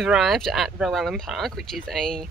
we've arrived at Rowallen Park, which is a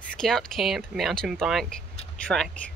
scout camp mountain bike track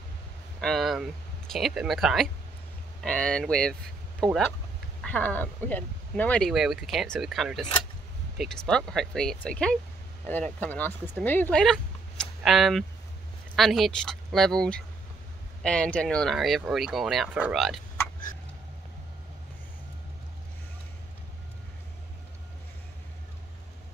um, camp in Mackay, and we've pulled up. Um, we had no idea where we could camp, so we kind of just picked a spot. Hopefully, it's okay, and they don't come and ask us to move later. Um, unhitched, leveled, and Daniel and Ari have already gone out for a ride.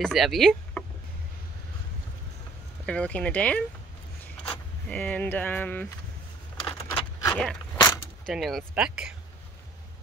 This is our view. Overlooking the dam. And um, yeah, Daniel's back.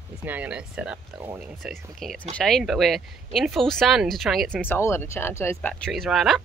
He's now going to set up the awning so we can get some shade. But we're in full sun to try and get some solar to charge those batteries right up.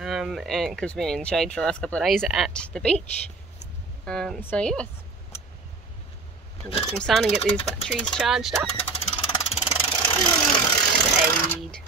Um, and because we've been in the shade for the last couple of days at the beach. Um, so yes, we'll get some sun and get these batteries charged up. Shade.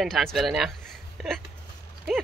Ten times better now. yeah,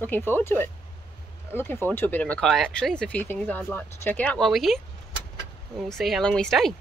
looking forward to it. I'm looking forward to a bit of Mackay actually. There's a few things I'd like to check out while we're here. We'll see how long we stay.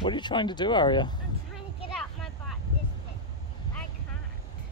What are you trying to do, Aria? I'm trying to get out my butt this bit. I can't.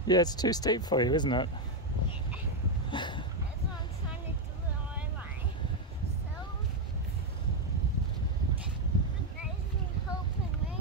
Yeah, it's too steep for you, isn't it? That's what I'm trying to do it on myself. But there's no helping me.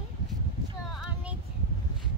So I need to.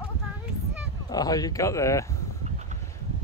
Oh, that is settled. Oh, you got there.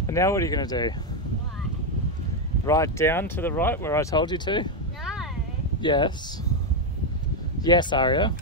And now what are you going to do? What? Right down to the right where I told you to? No. Yes. Yes, Aria.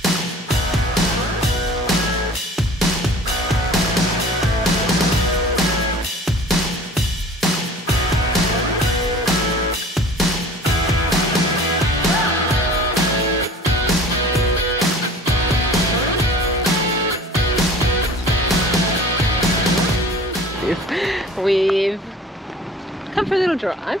Drive,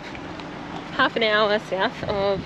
half an hour south of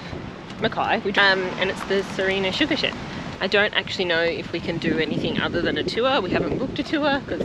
Mackay, um, and it's the Sarina Sugar Shed. I don't actually know if we can do anything other than a tour. We haven't booked a tour because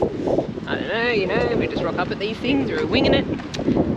I don't know, you know, we just rock up at these things, we're winging it.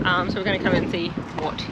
Um, so we're going to come and see what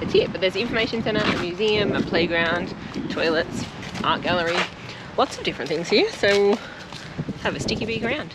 it's here. But there's an information centre, a museum, a playground, toilets, art gallery, lots of different things here. So we'll have a sticky beak around.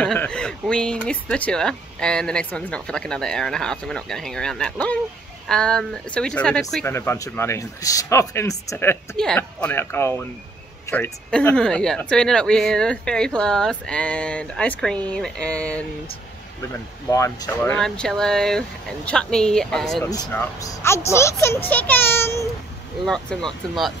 we missed the tour, and the next one's not for like another hour and a half, and we're not going to hang around that long. Um, so we just so had we a quick, spent a bunch of money in the shop instead. yeah, on alcohol and treats. yeah. So we ended up with fairy floss plus and ice cream and Lemon lime cello. limoncello and chutney Butterscotch and schnapps. A chicken chicken. lots and lots and lots.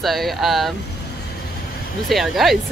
So um, we'll see how it goes.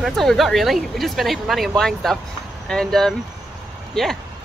That's all we've got really. We just spent heap of money on buying stuff, and um, yeah,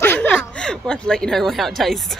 we'll have to let you know how it tastes.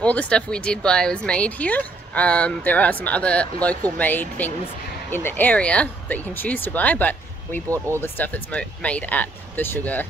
All the stuff we did buy was made here. Um, there are some other local made things in the area that you can choose to buy, but we bought all the stuff that's mo- made at the Sugar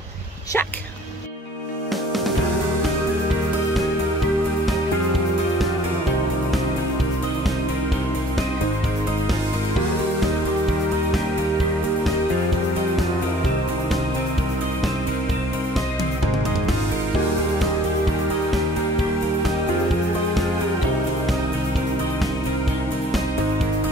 Shack.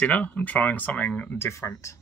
Dinner. I'm trying something different.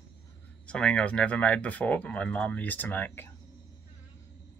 something I've never made before, but my mum used to make.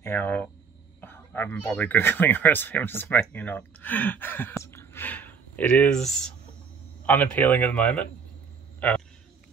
Now, I haven't bothered googling a recipe. I'm just making it up. it is unappealing at the moment. Uh,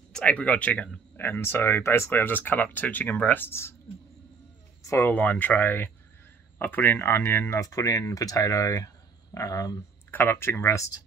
it's apricot chicken, and so basically I've just cut up two chicken breasts, foil lined tray. I've put in onion. I've put in potato, um, cut up chicken breast,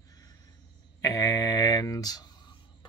and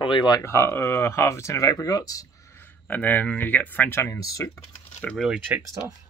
probably like uh, half a tin of apricots. And then you get French onion soup, the really cheap stuff.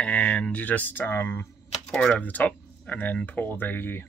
And you just um, pour it over the top and then pour the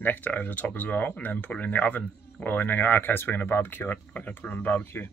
nectar over the top as well and then put it in the oven. Well, in our case, we're going to barbecue it. We're going to put it on the barbecue.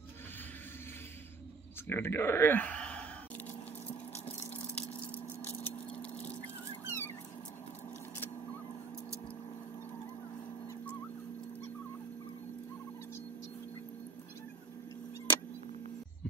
Let's give it a go.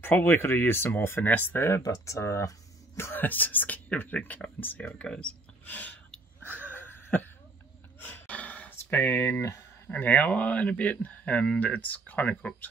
Probably could have used some more finesse there, but uh, let's just give it a go and see how it goes. it's been an hour and a bit, and it's kind of cooked.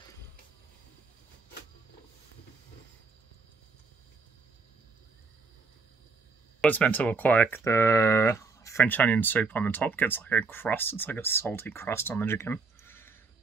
It's meant to look like the French onion soup on the top gets like a crust. It's like a salty crust on the chicken,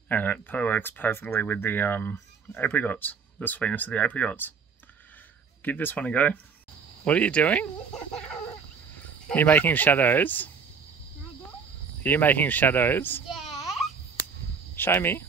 and it works perfectly with the um, apricots the sweetness of the apricots. Give this one a go. What are you doing? Are you making shadows? Are you making shadows? Yeah. Show me.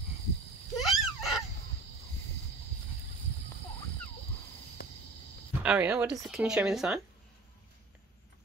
Aria, what is it, can you show me the sign?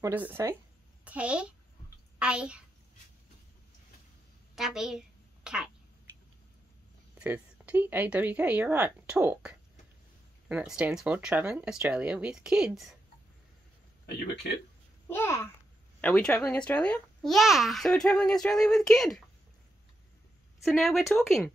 What does it say? T A W K. It says T A W K. You're right. Talk, and that stands for Traveling Australia with Kids. Are you a kid? Yeah. Are we traveling Australia? Yeah. So we're traveling Australia with Kid. So now we're talking.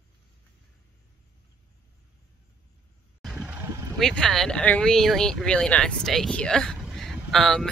We've had a really, really nice day here. Um,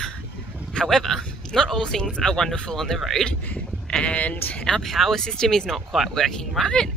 however, not all things are wonderful on the road, and our power system is not quite working right.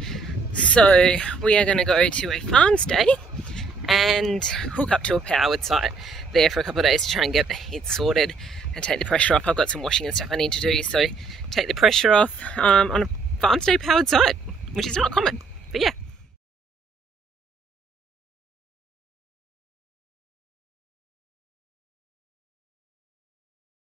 So we are going to go to a farm stay and hook up to a powered site there for a couple of days to try and get it sorted and take the pressure off. I've got some washing and stuff I need to do, so take the pressure off um, on a farm stay powered site, which is not common. But yeah.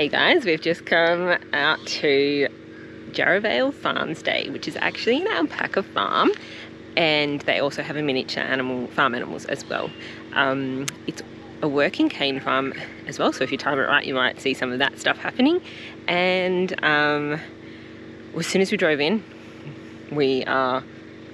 Hey guys, we've just come out to Jarravale Farm Stay, which is actually an alpaca farm, and they also have a miniature animal farm animals as well. Um, it's a working cane farm as well, so if you time it right, you might see some of that stuff happening. And um, as soon as we drove in, we are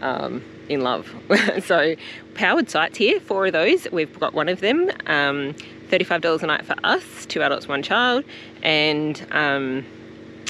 um, in love. so powered sites here, four of those. We've got one of them. Um, $35 a night for us, two adults, one child, and um,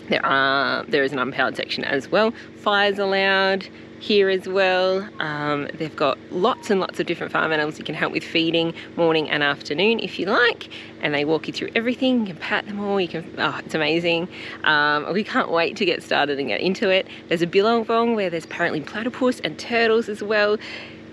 there are there is an unpowered section as well. Fires allowed, here as well. Um, they've got lots and lots of different farm animals you can help with feeding morning and afternoon if you like. And they walk you through everything. You can pat them all. You can, oh, it's amazing. Um, we can't wait to get started and get into it. There's a billabong where there's apparently platypus and turtles as well.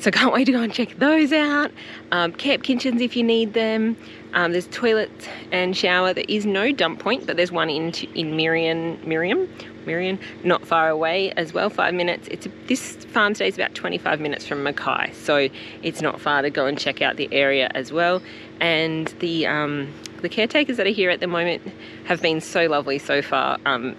So can't wait to go and check those out. Um, camp kitchens if you need them. Um, there's toilets and shower. There is no dump point, but there's one in in Miriam, Miriam, Miriam, not far away as well. Five minutes. It's this farm stay is about 25 minutes from Mackay, so it's not far to go and check out the area as well. And the um, the caretakers that are here at the moment have been so lovely so far, um,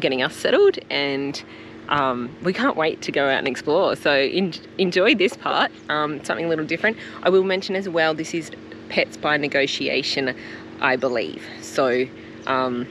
getting us settled and. Um, we can't wait to go out and explore. So in, enjoy this part, um, something a little different. I will mention as well, this is pets by negotiation, I believe. So um,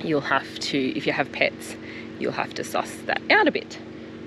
you'll have to, if you have pets, you'll have to suss that out a bit.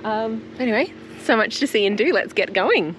Um, anyway, so much to see and do. Let's get going.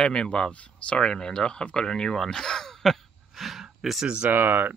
I am in love. Sorry, Amanda. I've got a new one. this is uh,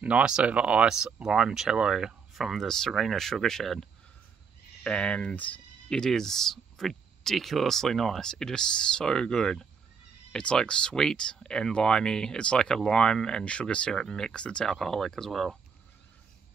nice over ice Lime Cello from the Sarina Sugar Shed, and it is ridiculously nice. It is so good. It's like sweet and limey. It's like a lime and sugar syrup mix that's alcoholic as well.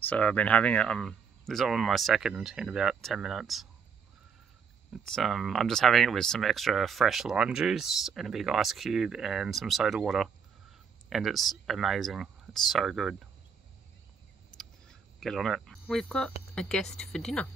So I've been having it. Um, this is on my second in about ten minutes. It's um, I'm just having it with some extra fresh lime juice and a big ice cube and some soda water, and it's amazing. It's so good. Get on it. We've got a guest for dinner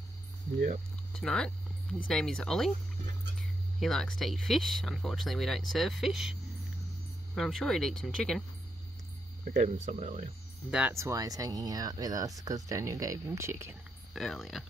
Yep. tonight. His name is Ollie. He likes to eat fish. Unfortunately, we don't serve fish. But I'm sure he'd eat some chicken. I gave him some earlier. That's why he's hanging out with us, because Daniel gave him chicken earlier.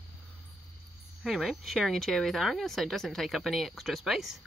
Anyway, sharing a chair with Aria so it doesn't take up any extra space.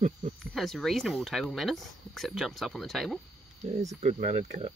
Has reasonable table manners, except jumps up on the table. Yeah, he's a good mannered cat.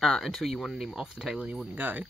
Uh, until you wanted him off the table and he wouldn't go.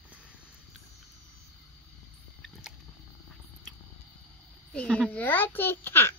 He's a dirty cat.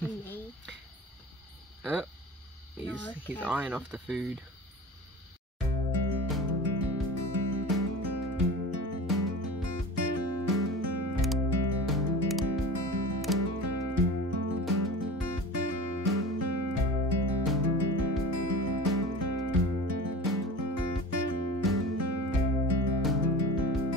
Me. Oh, he's, he's Okay. eyeing off the food.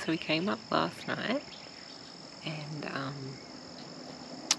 So we came up last night and um,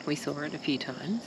we saw it a few times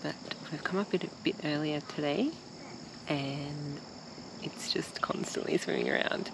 but we've come up a bit earlier today and it's just constantly swimming around.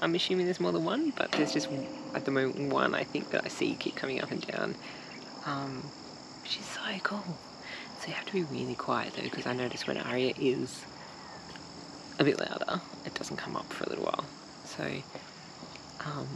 I'm assuming there's more than one, but there's just at the moment one I think that I see keep coming up and down, um, which is so cool. So you have to be really quiet though, because I notice when Aria is a bit louder, it doesn't come up for a little while. So um,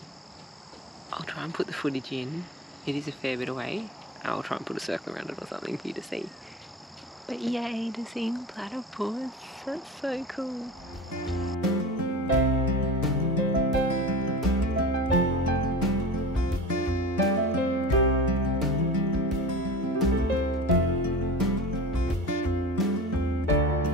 I'll try and put the footage in. It is a fair bit away. I'll try and put a circle around it or something for you to see. But yay to seeing platypus. That's so cool.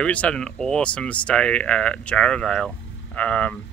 Hey, we just had an awesome stay at Jarravale. Um,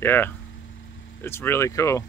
yeah, it's really cool.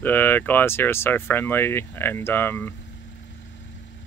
The guys here are so friendly and um,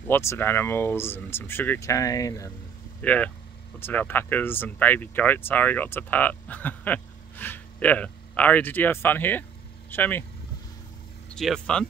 lots of animals and some sugar cane and yeah, lots of alpacas and baby goats Ari got to pat. yeah, Ari, did you have fun here? Show me. Did you have fun?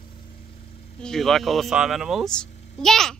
Do you like all the farm animals? Yeah.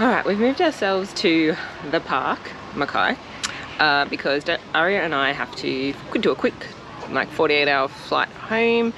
Alright, we've moved ourselves to the park, Mackay, uh, because Aria and I have to do a quick, like 48 hour flight home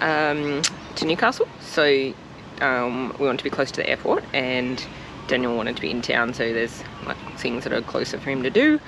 um, to Newcastle. So um, we want to be close to the airport and Daniel wanted to be in town so there's like things that are closer for him to do.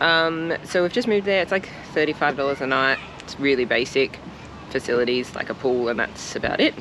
Um, so we've just moved there, it's like $35 a night, it's really basic facilities like a pool and that's about it.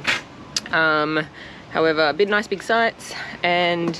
Um, however, a bit nice big sites and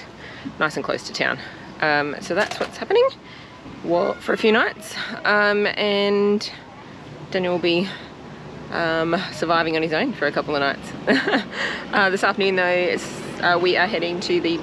nice and close to town. Um, so that's what's happening well, for a few nights. Um, and Daniel will be um, surviving on his own for a couple of nights. uh, this afternoon though, uh, we are heading to the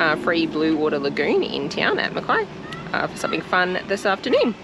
uh, free Bluewater Lagoon in town at Mackay uh, for something fun this afternoon.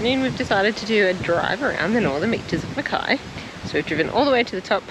Afternoon we've decided to do a drive around the northern beaches of Mackay. So we've driven all the way to the top,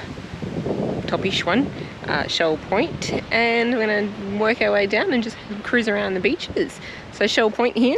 topish one, uh, Shoal Point, and we're going to work our way down and just cruise around the beaches. So Shoal Point here.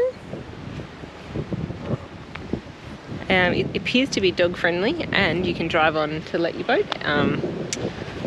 Um, it appears to be dog friendly and you can drive on to let your boat um,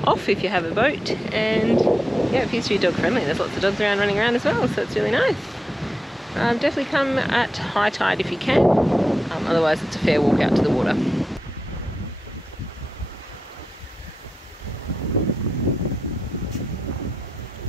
off if you have a boat and yeah it appears to be dog friendly there's lots of dogs around running around as well so it's really nice um, definitely come at high tide if you can um, otherwise it's a fair walk out to the water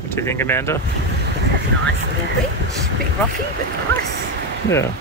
What do you think, Amanda? It's a nice little beach a bit rocky but nice Yeah.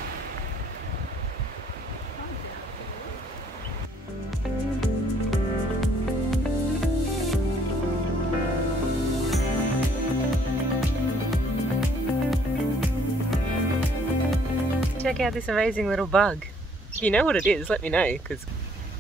Out this amazing little bug. If you know what it is let me know because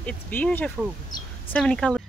it's beautiful. So many colours.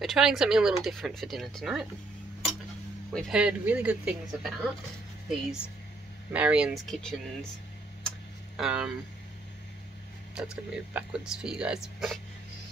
We're trying something a little different for dinner tonight. We've heard really good things about these Marion's kitchens. Um, that's gonna move backwards for you guys.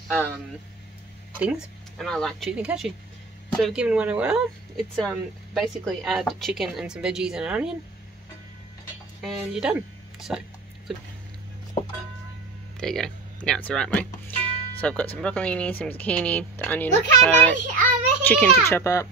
Um, things and I like chicken cashew. So we've given one a whirl. It's um, basically add chicken and some veggies and an onion and you're done. So there you go. Now it's the right way. So I've got some broccolini, some zucchini, the onion, Look carrot, chicken to chop up.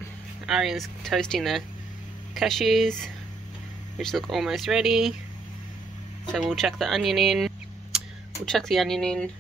Arian's toasting the cashews, which look almost ready. So we'll chuck the onion in. We'll chuck the onion in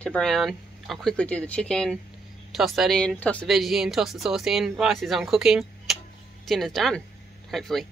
to brown. I'll quickly do the chicken, toss that in, toss the veggies in, toss the sauce in. Rice is on cooking. Dinner's done, hopefully.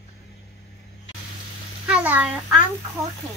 Hello, I'm cooking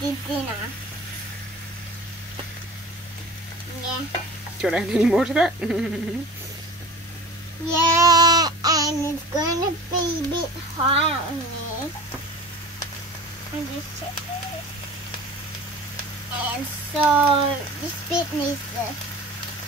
dinner. Yeah. Do you want to add any more to that? Yeah, and it's going to be a bit hot on me. And just and so this bit needs to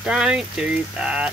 Don't do that.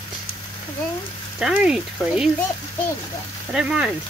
Don't, a please. I don't mind.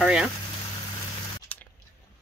Aria.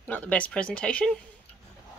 Not the best presentation,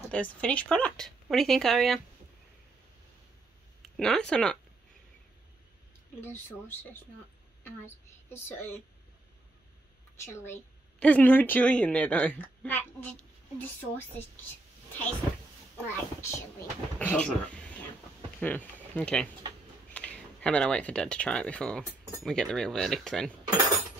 but there's the finished product. What do you think, Aria? Nice or not? The sauce is not nice. It's so chili. There's no chili in there though. Like the, the sauce is tastes like chili. Does it? Yeah. Okay. How about I wait for Dad to try it before we get the real verdict then?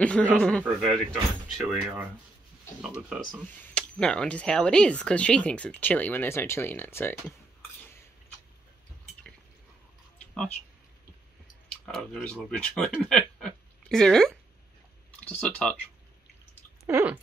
Asking for a verdict on chili. I'm not the person. no, on just how it is, because she thinks it's chili when there's no chili in it, so. Nice. Oh, there is a little bit of chili in there. Is it really? Just a touch. Oh.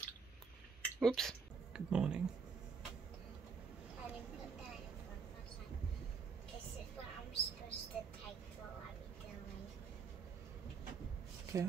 Whoops. Good morning. I didn't put that in front of us. This is what I'm supposed to take for everything. Okay.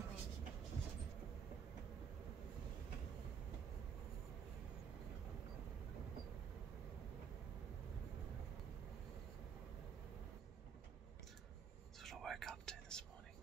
That's what I woke up to this morning.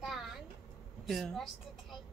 Dan, Yeah. supposed to take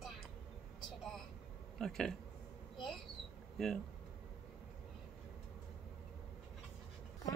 that to there. Okay. Yes? Yeah.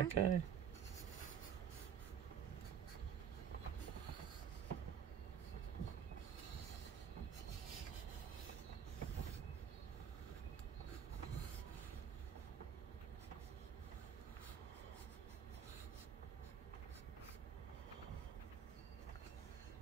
Okay.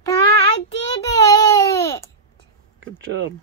Dad, I did it! Good.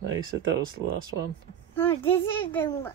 No, you said that was the last one. No, this is the.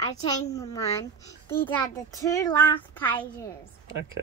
I changed my mind. These are the two last pages. Okay.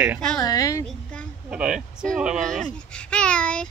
G'day, g'day. Hello. Big. Hello. Hello, Mario. Hello.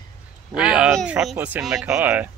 We are Really truckless in excited. Mackay.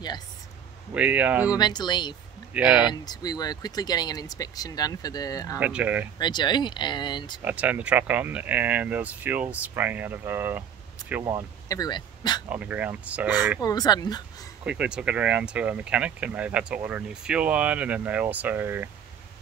Yes. We um. we were meant to leave Yeah. And we were quickly getting an inspection done for the um, Rego. Rego, and I turned the truck on and there was fuel spraying out of a fuel line everywhere, on the ground. So all of a sudden. quickly took it around to a mechanic and they've had to order a new fuel line and then they also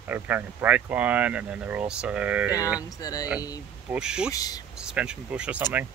are repairing a brake line and then they're also Found that a bush, bush. suspension bush or something.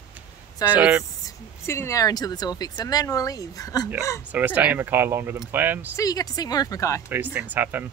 So, So- it's sitting there until it's all fixed, and then we'll leave. Yeah. So we're staying in Mackay longer than planned. so you get to see more of Mackay. These things happen.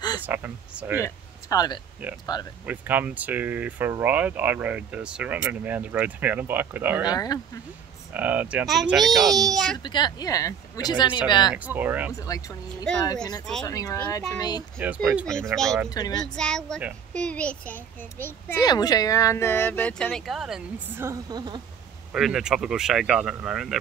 This happen. So Yeah, it's part of it. yeah. It's part of it. We've come to for a ride. I rode the Sur-Ron and Amanda rode the mountain bike with Aria Aria. Mm-hmm. Uh, down to Botanic Gardens. To the Baga- yeah, which And is only just having an about explore what, was it like 25 minutes or something ride for me. Yeah, it's probably 20 minute ride. 20 minutes. Yeah. So yeah, we'll show you around the Botanic Gardens. We're in the tropical shade garden at the moment. They're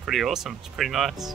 pretty awesome. It's pretty nice.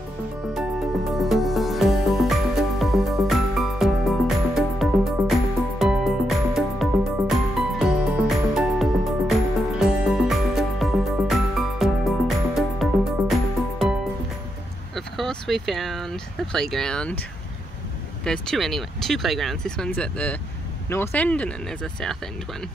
Course, we found the playground. There's two anyway, two playgrounds. This one's at the north end, and then there's a south end one.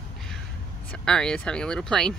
So Aria's having a little play.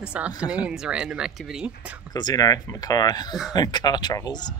This afternoon's a random activity. Because, you know, Mackay car travels.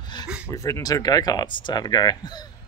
We've ridden to go karts to have a go.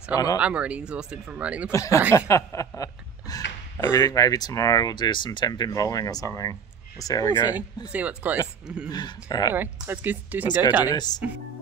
Why I'm, not? I'm already exhausted from riding the push bike. And we think maybe tomorrow we'll do some 10 pin bowling or something. We'll see how we We'll go. see. We'll see what's close. All right. anyway, let's do some Let's go karting.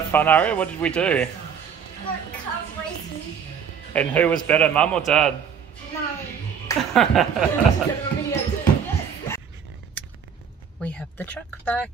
That fun, Aria? What did we do? And who was better, mum or dad? We have the truck back.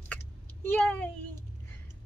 Yay!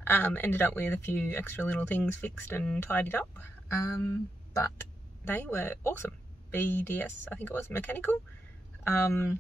Um, ended up with a few extra little things fixed and tidied up. Um, but they were awesome. BDS, I think it was, mechanical. Um,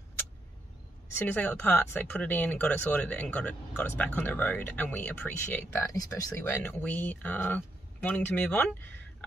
as soon as they got the parts, they put it in and got it sorted and got it got us back on the road. And we appreciate that, especially when we are wanting to move on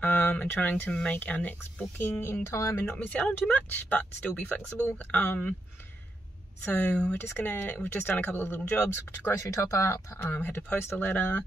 um, and trying to make our next booking in time and not miss out on too much, but still be flexible. Um, so we're just gonna, we've just done a couple of little jobs, grocery top up, um, had to post a letter,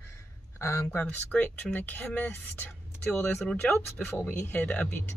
um, grab a script from the chemist, do all those little jobs before we head a bit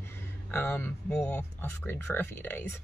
um, more off grid for a few days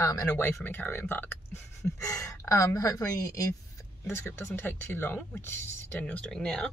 um, and away from a caravan park. um, hopefully, if the script doesn't take too long, which Daniel's doing now,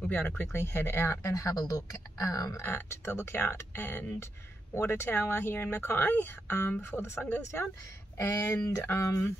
we'll be able to quickly head out and have a look um, at the lookout and water tower here in Mackay um, before the sun goes down. And um,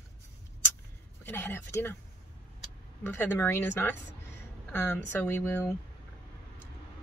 we're gonna head out for dinner. We've had the marina's nice, um, so we will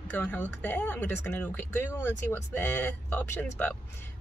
go and have a look there. And we're just gonna do a quick Google and see what's there for options. But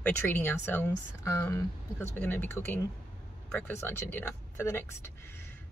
we're treating ourselves um, because we're gonna be cooking breakfast, lunch, and dinner for the next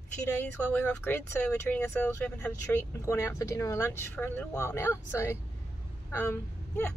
few days while we're off grid. So we're treating ourselves. We haven't had a treat and gone out for dinner or lunch for a little while now. So um, yeah,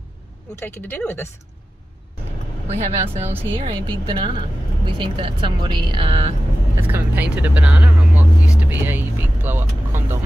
we'll take you to dinner with us. We have ourselves here a big banana. We think that somebody uh, has come and painted a banana on what used to be a big blow-up condom.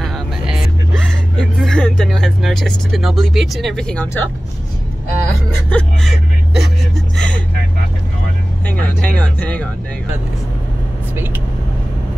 Um, and Daniel has noticed the knobbly bit and everything on top. Um, would have been funny if someone came back at night and hang on, hang on, hang on, hang on. Speak,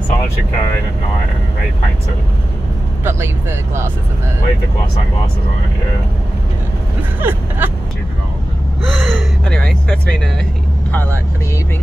Someone should go in at night and repaint it. but leave the glasses and the. Leave the glass sunglasses on it, yeah. Juvenile. anyway, that's been a highlight for the evening.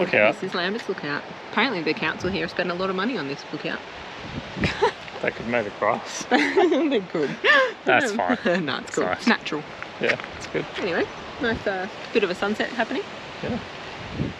Lamberts, look out. This is Lambert's Lookout. Apparently, the council here spent a lot of money on this lookout. They could mow the grass. They're good. That's fine. no, it's cool. It's It's nice. natural. Yeah, it's good. Anyway, nice uh, bit of a sunset happening. Yeah.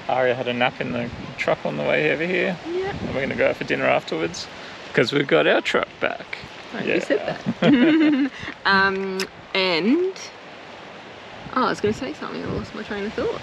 Aria had a nap in the truck on the way over here. Yeah. And we're going to go out for dinner afterwards because we've got our truck back. You said that. um, and oh, I was going to say something. I lost my train of thought.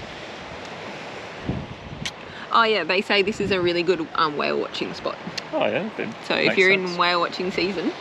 Oh yeah, they say this is a really good um, whale watching spot. Oh, yeah. So if you're sense. in whale watching season,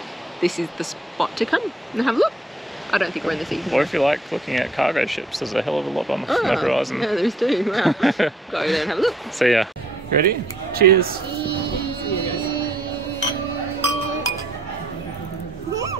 this is the spot to come and have a look. I don't think we're in the season. Or if you like looking at cargo ships, there's a hell of a lot on the Oh, horizon. Yeah, there's two. Wow. Go there and have a look. See ya. Ready? Cheers.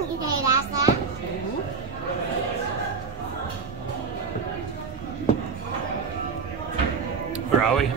Okay, that's that. Where are we?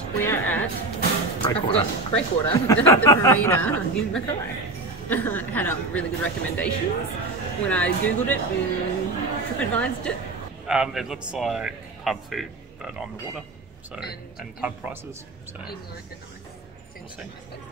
Gorgeous. We are at I Breakwater. forgot Breakwater at the marina in Mackay. Had um, really good recommendations when I googled it and TripAdvised it. Um, it looks like pub food, but on the water. So and pub prices. So we'll see.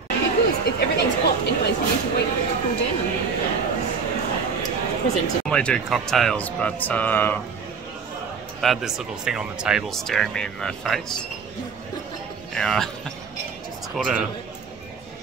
Because if everything's hot anyways, we need to wait for it to cool down. Presented. normally do cocktails, but uh, they had this little thing on the table staring me in the face. Yeah, it's called a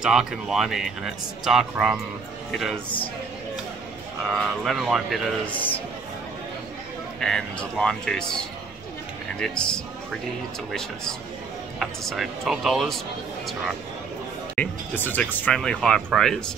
dark and limey, and it's dark rum bitters, uh, lemon lime bitters, and lime juice, and it's pretty delicious. I have to say, twelve dollars. It's alright. This is extremely high praise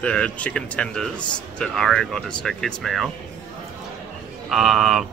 the chicken tenders that Aria got as her kids' meal are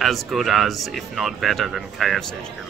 as good as, if not better than KFC chicken.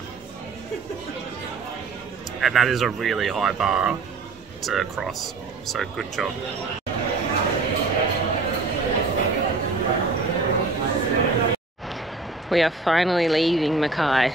And that is a really high bar to cross. So good job. We are finally leaving Mackay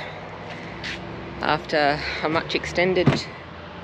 after a much extended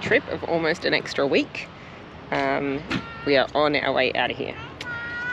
trip of almost an extra week. Um, we are on our way out of here.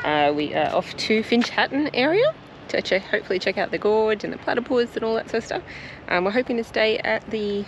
Uh, we are off to Finch Hatton area to hopefully check out the gorge and the platypus and all that sort of stuff. Um, we're hoping to stay at the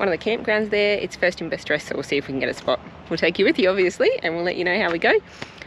one of the campgrounds there. It's first in best dress, so we'll see if we can get a spot. We'll take you with you, obviously, and we'll let you know how we go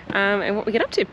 um, and what we get up to.